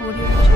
audio